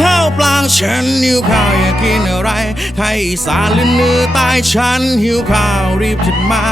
ข้าวปลางฉันหิวข้าวอยากกินอะไร ไทยอีสานหรือเหนือใต้ฉันหิวข้าวรีบจัดมา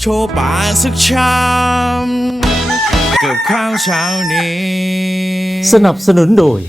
โชว์ป่าสักชามกับข้าวเช้านี้ สนับสนุนโดย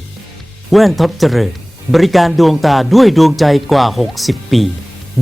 แว่นท็อปเจริญ บริการดวงตาด้วยดวงใจกว่า 60 ปี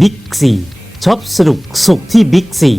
บิ๊กซีช็อปสนุกสุขที่บิ๊กซี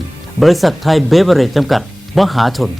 บริษัทไทยเบเวอร์เรจจำกัด มหาชน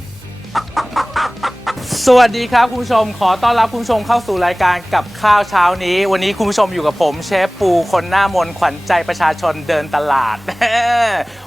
สวัสดีครับคุณผู้ชมขอต้อนรับคุณผู้ชมเข้าสู่รายการกับข้าวเช้านี้ วันนี้คุณผู้ชมอยู่กับผมเชฟปูคนหน้ามนขวัญใจประชาชนเดินตลาด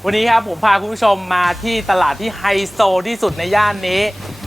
วันนี้ครับผมพาคุณผู้ชมมาที่ตลาดที่ไฮโซที่สุดในย่านนี้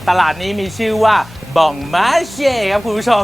ตลาดนี้มีชื่อว่าบองมาเช่ครับคุณผู้ชม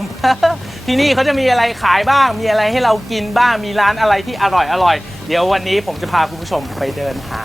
ที่นี่เขาจะมีอะไรขายบ้าง มีอะไรให้เรากินบ้างมีร้านอะไรที่อร่อยอร่อยเดี๋ยววันนี้ผมจะพาคุณผู้ชมไปเดินหา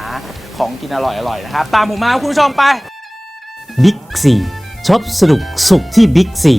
ของกินอร่อยอร่อยนะครับตามผมมาคุณผู้ชมไปบิ๊กซี ช็อปสนุกสุขที่บิ๊กซี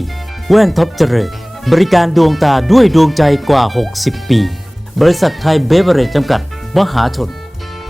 แว่นท็อปเจริญบริการดวงตาด้วยดวงใจกว่า 60 ปี บริษัทไทยเบเวอร์เรจจำกัด มหาชน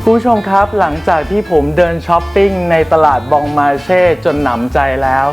คุณผู้ชมครับหลังจากที่ผมเดินช้อปปิ้งในตลาดบองมาเช่จนหนำใจแล้ว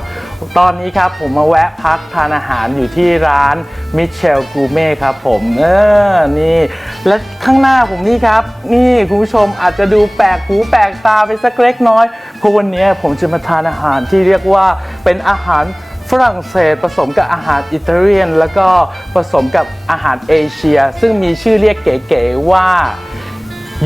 ตอนนี้ครับผมมาแวะพักทานอาหารอยู่ที่ร้านมิเชลกูเม่ครับผมเออนี่ และข้างหน้าผมนี่ครับ นี่คุณผู้ชมอาจจะดูแปลกหูแปลกตาไปสักเล็กน้อยเพราะวันนี้ผมจะมาทานอาหารที่เรียกว่าเป็นอาหารฝรั่งเศสผสมกับอาหารอิตาเลียน แล้วก็ผสมกับอาหารเอเชีย ซึ่งมีชื่อเรียกเก๋ๆว่า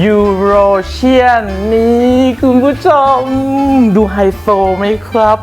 ยูโรเชียนนี่คุณผู้ชม ดูไฮโซไหมครับ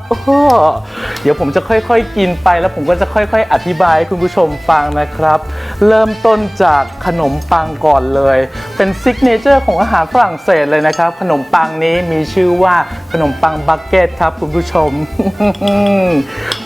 เดี๋ยวผมจะค่อยๆกินไปแล้วผมก็จะค่อย ๆ อธิบายให้คุณผู้ชมฟังนะครับ เริ่มต้นจากขนมปังก่อนเลย เป็นซิกเนเจอร์ของอาหารฝรั่งเศสเลยนะครับ ขนมปังนี้มีชื่อว่าขนมปังบักเก็ตครับคุณผู้ชม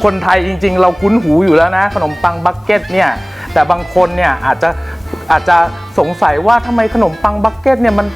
คนไทยจริงๆ เราคุ้นหูอยู่แล้วนะ ขนมปังบักเก็ตเนี่ย แต่บางคนเนี่ยอาจจะอาจจะสงสัยว่าทำไมขนมปังบักเก็ตเนี่ยมัน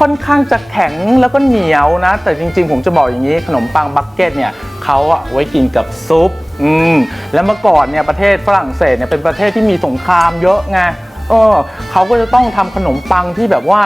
ค่อนข้างจะแข็งแล้วก็เหนียวนะ แต่จริงๆ ผมจะบอกอย่างนี้ขนมปังบักเก็ตเนี่ยเขาอะไว้กินกับซุปอืมแล้วเมื่อก่อนเนี่ยประเทศฝรั่งเศสเนี่ยเป็นประเทศที่มีสงครามเยอะไงเออเขาก็จะต้องทำขนมปังที่แบบว่า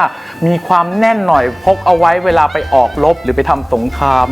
มีความแน่นหน่อยพกเอาไว้เวลาไปออกรบหรือไปทำสงคราม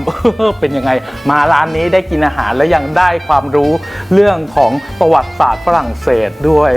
เป็นยังไง มาร้านนี้ได้กินอาหารแล้วยังได้ความรู้เรื่องของประวัติศาสตร์ฝรั่งเศสด้วย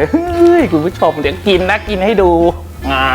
คุณผู้ชมเดี๋ยวกินนะกินให้ดูอ้า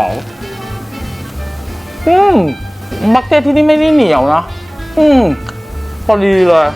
วอืมบักเก็ตที่นี่ไม่ได้เหนียวนะอืมพอดีเลย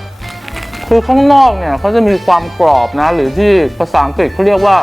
คือข้างนอกเนี่ยเขาจะมีความกรอบนะ หรือที่ภาษาอังกฤษเขาเรียกว่า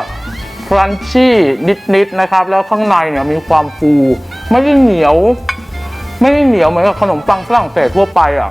crunchy นิดๆนะครับ แล้วข้างในเนี่ยมีความฟูไม่ได้เหนียว ไม่ได้เหนียวเหมือนกับขนมปังฝรั่งเศสทั่วไปอะ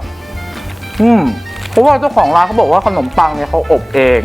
อืม เพราะว่าเจ้าของร้านเขาบอกว่าขนมปังเนี่ยเขาอบเอง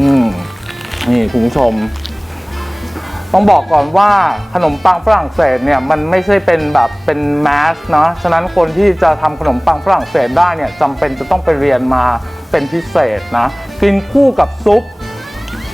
อืม นี่คุณผู้ชม ต้องบอกก่อนว่าขนมปังฝรั่งเศสเนี่ย มันไม่ใช่เป็นแบบเป็นแมสเนาะฉะนั้นคนที่จะทำขนมปังฝรั่งเศสได้เนี่ยจำเป็นจะต้องไปเรียนมาเป็นพิเศษนะ กินคู่กับซุป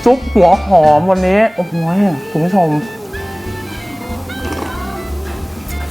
ซุปหัวหอมวันนี้ โอ้โหคุณผู้ชม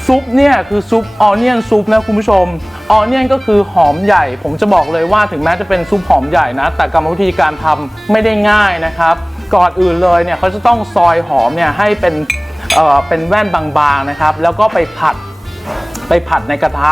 ซุปเนี่ยคือซุปออเนียนซุปนะคุณผู้ชมออเนียนก็คือหอมใหญ่ ผมจะบอกเลยว่าถึงแม้จะเป็นซุปหอมใหญ่นะ แต่กรรมวิธีการทำไม่ได้ง่ายนะครับ ก่อนอื่นเลยเนี่ยเขาจะต้องซอยหอมเนี่ยให้เป็นเอ่อเป็นแว่นบางๆนะครับ แล้วก็ไปผัดไปผัดในกระทะ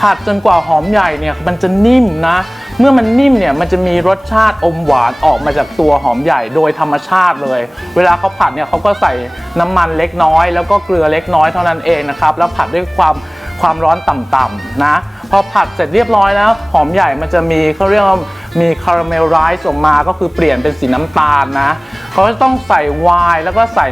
ผัดจนกว่าหอมใหญ่เนี่ยมันจะนิ่มนะ เมื่อมันนิ่มเนี่ยมันจะมีรสชาติอมหวานออกมาจากตัวหอมใหญ่โดยธรรมชาติเลย เวลาเขาผัดเนี่ยเขาก็ใส่น้ำมันเล็กน้อย แล้วก็เกลือเล็กน้อยเท่านั้นเองนะครับแล้วผัดด้วยความความร้อนต่ำๆนะพอผัดเสร็จเรียบร้อยแล้ว หอมใหญ่มันจะมีเขาเรียกว่ามีคาราเมลไรซ์ออกมาก็คือเปลี่ยนเป็นสีน้ำตาลนะเขาจะต้องใส่ไวน์แล้วก็ใส่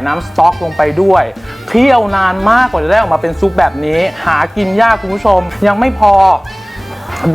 น้ำสต๊อกลงไปด้วยเคี่ยวนานมากกว่าจะได้ออกมาเป็นซุปแบบนี้ หากินยากคุณผู้ชม ยังไม่พอ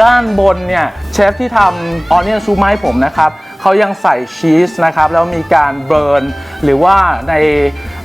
ด้านบนเนี่ยเชฟที่ทำออเนียนซูมาให้ผมนะครับเขายังใส่ชีสนะครับแล้วมีการเบิร์นหรือว่าใน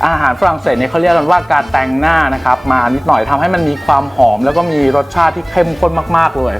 อาหารฝรั่งเศสเนี่ยเขาเรียกกันว่าการแต่งหน้านะครับมานิดหน่อยทำให้มันมีความหอม แล้วก็มีรสชาติที่เข้มข้นมาก ๆ เลย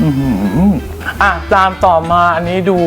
อือะจานต่อมาอันนี้ดู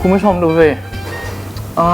คุณผู้ชมดูสิอ่า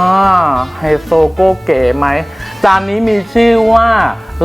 ไฮโซโกเก๋ไหม จานนี้มีชื่อว่า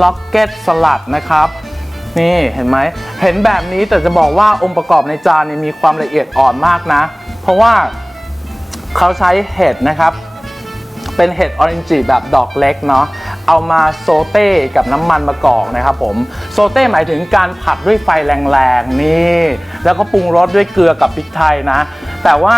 ล็อกเก็ตสลัดนะครับ นี่เห็นไหม เห็นแบบนี้แต่จะบอกว่าองค์ประกอบในจานเนี่ยมีความละเอียดอ่อนมากนะ เพราะว่าเขาใช้เห็ดนะครับ เป็นเห็ดออเรนจิแบบดอกเล็กเนาะเอามาโซเต้กับน้ำมันมะกอกนะครับผมโซเต้หมายถึงการผัดด้วยไฟแรงๆนี่ แล้วก็ปรุงรสด้วยเกลือกับพริกไทยนะ แต่ว่า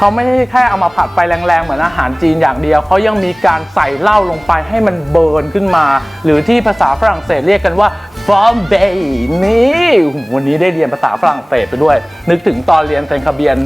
เขาไม่ได้แค่เอามาผัดไฟแรงๆ เหมือนอาหารจีนอย่างเดียว เขายังมีการใส่เหล้าลงไปให้มันเบิร์นขึ้นมา หรือที่ภาษาฝรั่งเศสเรียกกันว่าฟอมเบย์นี่วันนี้ได้เรียนภาษาฝรั่งเศสไปด้วย นึกถึงตอนเรียนเซนคาเบียน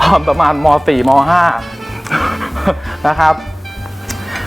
ตอนประมาณม .4 ม .5 นะครับ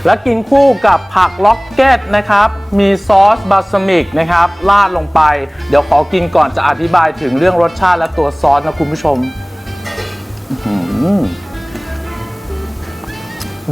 แล้วกินคู่กับผักล็อกเก็ตนะครับ มีซอสบาสมิกนะครับราดลงไป เดี๋ยวขอกินก่อนจะอธิบายถึงเรื่องรสชาติและตัวซอสนะคุณผู้ชม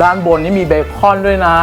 ด้านบนนี่มีเบคอนด้วยนะ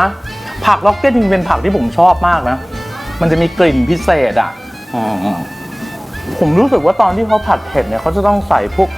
ผักล็อกเก็ตจริงเป็นผักที่ผมชอบมากนะ มันจะมีกลิ่นพิเศษอะอผมรู้สึกว่าตอนที่เขาผัดเผ็ดเนี่ยเขาจะต้องใส่พวก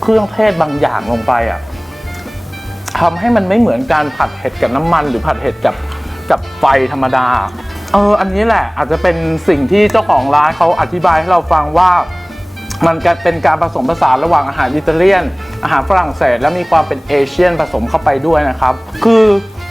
เครื่องเทศบางอย่างลงไปอะทำให้มันไม่เหมือนการผัดเห็ดกับน้ำมัน หรือผัดเห็ดกับกับไฟธรรมดา เออ อันนี้แหละ อาจจะเป็นสิ่งที่เจ้าของร้านเขาอธิบายให้เราฟังว่า มันก็เป็นการผสมผสานระหว่างอาหารอิตาเลียน อาหารฝรั่งเศสและมีความเป็นเอเชียนผสมเข้าไปด้วยนะครับ คือ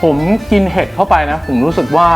ผมกินเห็ดเข้าไปนะ ผมรู้สึกว่า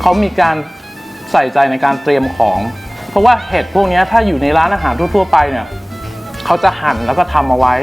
เขามีการใส่ใจในการเตรียมของ เพราะว่าเห็ดพวกนี้ถ้าอยู่ในร้านอาหารทั่วๆไปเนี่ยเขาจะหั่นแล้วก็ทำเอาไว้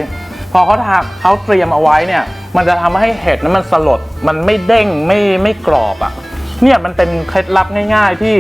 พอเขาทำเขาเตรียมเอาไว้เนี่ย มันจะทำให้เห็ดนั้นมันสลด มันไม่เด้งไม่ไม่กรอบอะ่ะ เนี่ยมันเป็นเคล็ดลับง่าย ๆ ที่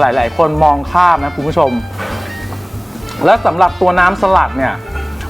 หลาย ๆ คนมองข้ามนะคุณผู้ชม และสำหรับตัวน้ำสลัดเนี่ย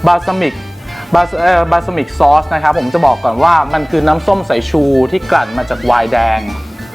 บาสมิกบาสเอ่อบาสมิกซอสนะครับผมจะบอกก่อนว่ามันคือน้ำส้มสายชูที่กลั่นมาจากไวน์แดง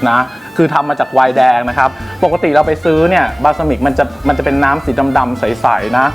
นะคือทำมาจากไวน์แดงนะครับ ปกติเราไปซื้อเนี่ยบาสมิกมันจะมันจะเป็นน้ำสีดำๆใสๆนะ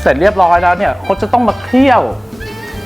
เสร็จเรียบร้อยแล้วเนี่ยเขาจะต้องมาเคี่ยว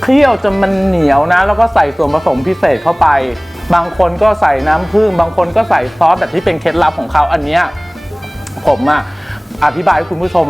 เคี่ยวจนมันเหนียวนะ แล้วก็ใส่ส่วนผสมพิเศษเข้าไป บางคนก็ใส่น้ำผึ้งบางคนก็ใส่ซอสแบบที่เป็นเคล็ดลับของเขาอันเนี้ยผมอะอธิบายให้คุณผู้ชม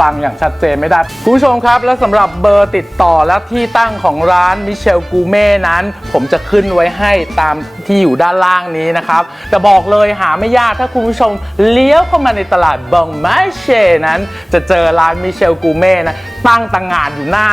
ฟังอย่างชัดเจนไม่ได้คุณผู้ชมครับ และสำหรับเบอร์ติดต่อและที่ตั้งของร้านมิเชลกูเม่นั้น ผมจะขึ้นไว้ให้ตามที่อยู่ด้านล่างนี้นะครับ แต่บอกเลยหาไม่ยากถ้าคุณผู้ชมเลี้ยวเข้ามาในตลาดบองมาเช่นั้น จะเจอร้านมิเชลกูเม่นะตั้งตังงานอยู่หน้า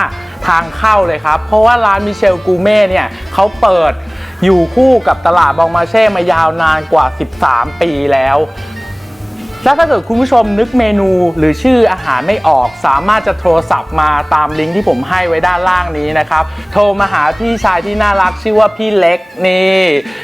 ทางเข้าเลยครับ เพราะว่าร้านมิเชลกูเม่เนี่ยเขาเปิดอยู่คู่กับตลาดบองมาเช่มายาวนานกว่า 13 ปีแล้ว แล้วถ้าเกิดคุณผู้ชมนึกเมนูหรือชื่ออาหารไม่ออก สามารถจะโทรศัพท์มาตามลิงก์ที่ผมให้ไว้ด้านล่างนี้นะครับ โทรมาหาพี่ชายที่น่ารักชื่อว่าพี่เล็กนี่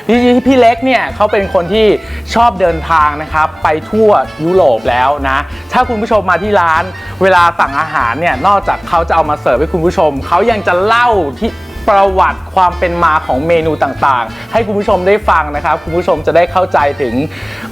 พี่พี่เล็กเนี่ยเขาเป็นคนที่ชอบเดินทางนะครับ ไปทั่วยุโรปแล้วนะ ถ้าคุณผู้ชมมาที่ร้าน เวลาสั่งอาหารเนี่ยนอกจากเขาจะเอามาเสิร์ฟให้คุณผู้ชมเขายังจะเล่าที่ ประวัติความเป็นมาของเมนูต่างๆ ให้คุณผู้ชมได้ฟังนะครับ คุณผู้ชมจะได้เข้าใจถึง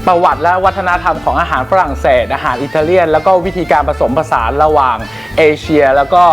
ประวัติและวัฒนธรรมของอาหารฝรั่งเศส อาหารอิตาเลียน แล้วก็วิธีการผสมผสานระหว่างเอเชีย แล้วก็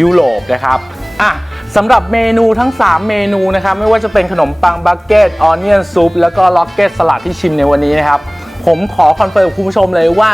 ยุโรปนะครับอะสำหรับเมนูทั้ง 3 เมนูนะครับไม่ว่าจะเป็นขนมปังบักเก็ตออนเนียนซุปแล้วก็ล็อกเก็ตสลัดที่ชิมในวันนี้นะครับ ผมขอคอนเฟิร์มกับคุณผู้ชมเลยว่า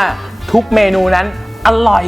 ทุกเมนูนั้นอร่อย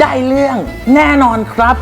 ได้เรื่องแน่นอนครับ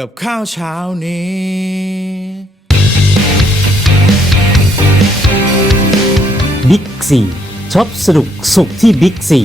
กับข้าวเช้านี้บิ๊กซีช็อปสนุกสุขที่บิ๊กซี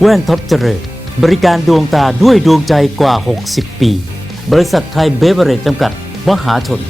แว่นท็อปเจริญ บริการดวงตาด้วยดวงใจกว่า 60 ปี บริษัทไทยเบเวอร์เรจจำกัด มหาชน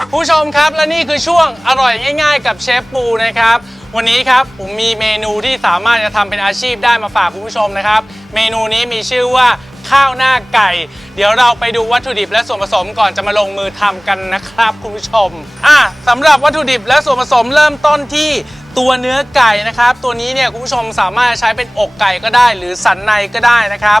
ผู้ชมครับและนี่คือช่วงอร่อยง่ายๆ กับเชฟปูนะครับ วันนี้ครับผมมีเมนูที่สามารถจะทำเป็นอาชีพได้มาฝากคุณผู้ชมนะครับ เมนูนี้มีชื่อว่า ข้าวหน้าไก่ เดี๋ยวเราไปดูวัตถุดิบและส่วนผสมก่อนจะมาลงมือทำกันนะครับคุณผู้ชมอะสำหรับวัตถุดิบและส่วนผสมเริ่มต้นที่ตัวเนื้อไก่นะครับ ตัวนี้เนี่ยคุณผู้ชมสามารถใช้เป็นอกไก่ก็ได้ หรือสันในก็ได้นะครับ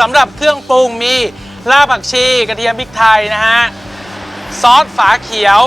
สำหรับเครื่องปรุงมีรากผักชีกระเทียมพริกไทยนะฮะซอสฝาเขียว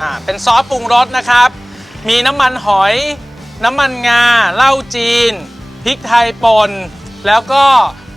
อ่าเป็นซอสปรุงรสนะครับ มีน้ำมันหอย น้ำมันงาเหล้าจีนพริกไทยป่นแล้วก็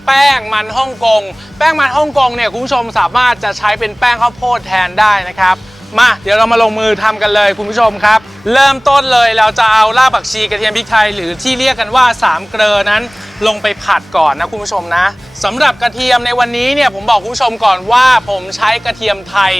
แป้งมันฮ่องกง แป้งมันฮ่องกงเนี่ยคุณผู้ชมสามารถจะใช้เป็นแป้งข้าวโพดแทนได้นะครับมาเดี๋ยวเรามาลงมือทำกันเลยคุณผู้ชมครับ เริ่มต้นเลยเราจะเอารากผักชีกระเทียมพริกไทยหรือที่เรียกกันว่าสามเกลือนั้น ลงไปผัดก่อนนะคุณผู้ชมนะสำหรับกระเทียมในวันนี้เนี่ยผมบอกคุณผู้ชมก่อนว่าผมใช้กระเทียมไทย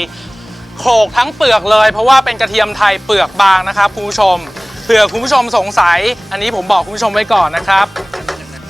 โขลกทั้งเปลือกเลย เพราะว่าเป็นกระเทียมไทยเปลือกบางนะครับคุณผู้ชมเผื่อคุณผู้ชมสงสัย อันนี้ผมบอกคุณผู้ชมไว้ก่อนนะครับ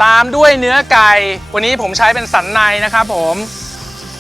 ตามด้วยเนื้อไก่ วันนี้ผมใช้เป็นสันในนะครับผม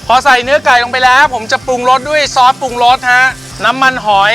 พอใส่เนื้อไก่ลงไปแล้ว ผมจะปรุงรสด้วยซอสปรุงรสฮะ น้ำมันหอย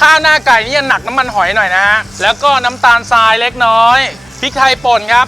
ข้าวหน้าไก่นี่จะหนักน้ำมันหอยหน่อยนะฮะ แล้วก็น้ำตาลทรายเล็กน้อย พริกไทยป่นครับ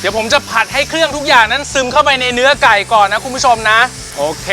เดี๋ยวผมจะผัดให้เครื่องทุกอย่างนั้นซึมเข้าไปในเนื้อไก่ก่อนนะคุณผู้ชมนะ โอเค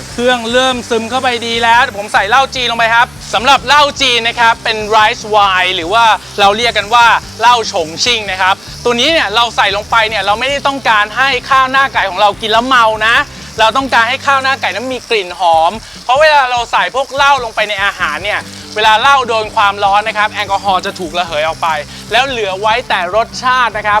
เครื่องเริ่มซึมเข้าไปดีแล้วเดี๋ยวผมใส่เหล้าจีนลงไปครับ สำหรับเหล้าจีนนะครับเป็นไรซ์ไวน์หรือว่าเราเรียกกันว่าเหล้าฉงชิ่งนะครับ ตัวนี้เนี่ยเราใส่ลงไปเนี่ยเราไม่ได้ต้องการให้ข้าวหน้าไก่ของเรากินแล้วเมานะ เราต้องการให้ข้าวหน้าไก่นั้นมีกลิ่นหอม เพราะเวลาเราใส่พวกเหล้าลงไปในอาหารเนี่ยเวลาเหล้าโดนความร้อนนะครับแอลกอฮอล์จะถูกระเหยออกไป แล้วเหลือไว้แต่รสชาตินะครับ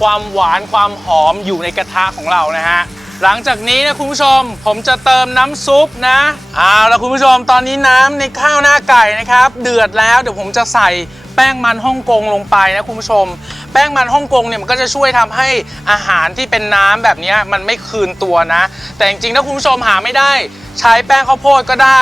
ความหวานความหอมอยู่ในกระทะของเรานะฮะ หลังจากนี้นะคุณผู้ชม ผมจะเติมน้ำซุปนะเอาละคุณผู้ชมตอนนี้น้ำในข้าวหน้าไก่นะครับ เดือดแล้วเดี๋ยวผมจะใส่แป้งมันฮ่องกงลงไปนะคุณผู้ชม แป้งมันฮ่องกงเนี่ยมันก็จะช่วยทำให้อาหารที่เป็นน้ำแบบนี้มันไม่คืนตัวนะ แต่จริงๆถ้าคุณผู้ชมหาไม่ได้ ใช้แป้งข้าวโพดก็ได้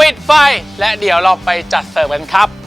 ปิดไฟและเดี๋ยวเราไปจัดเสิร์ฟกันครับ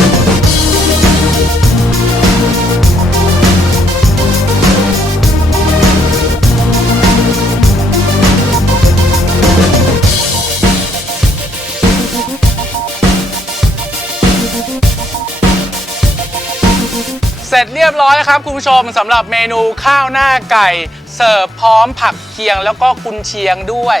บร้อยแล้วครับคุณผู้ชมสำหรับเมนูข้าวหน้าไก่ เสิร์ฟพร้อมผักเคียงแล้วก็กุนเชียงด้วย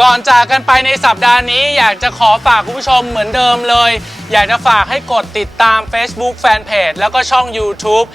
ก่อนจากกันไปในสัปดาห์นี้ อยากจะขอฝากคุณผู้ชมเหมือนเดิมเลย อยากจะฝากให้กดติดตาม Facebook Fanpage แล้วก็ช่อง YouTube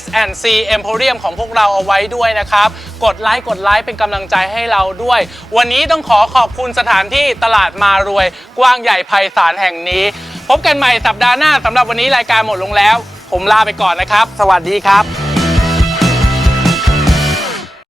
S&C Emporium ของพวกเราเอาไว้ด้วยนะครับ กดไลค์กดไลค์เป็นกำลังใจให้เราด้วย วันนี้ต้องขอขอบคุณสถานที่ตลาดมารวย กว้างใหญ่ไพศาลแห่งนี้ พบกันใหม่สัปดาห์หน้าสำหรับวันนี้รายการหมดลงแล้ว ผมลาไปก่อนนะครับ สวัสดีครับ